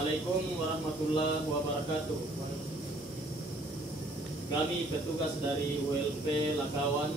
Assalamualaikum warahmatullahi wabarakatuh. Kami petugas dari ULP Lakawan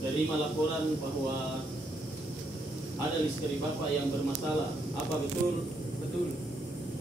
terima laporan bahwa ada listrik Bapak yang bermasalah. Apa betul? Betul.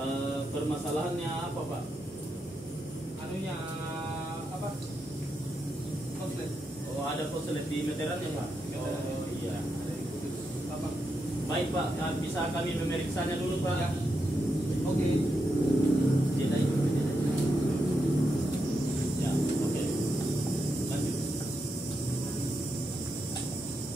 Eh, permasalahannya apa Pak? Anunya apa? Konslet. Oh ada korslet di meterannya Pak? Meteran. Oh iya. Baik Pak, bisa kami memeriksanya dulu Pak? Ya. Oke. Tidak itu. Ya, oke. Lanjut.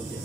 Oke.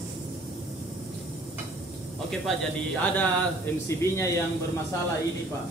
Oke Pak, jadi ada MCB-nya yang bermasalah ini Pak.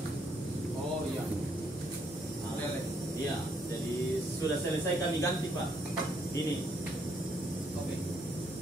Oh iya. Lele. Iya, jadi sudah selesai kami ganti Pak. Ini.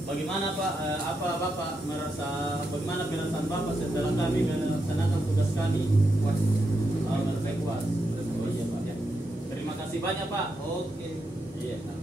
Bagaimana Pak? Eh, apa Bapak merasa? Bagaimana perasaan Bapak setelah kami melaksanakan tugas kami? Puas. Oh, merasa puas. Terima kasih banyak Pak. Oke. Iya.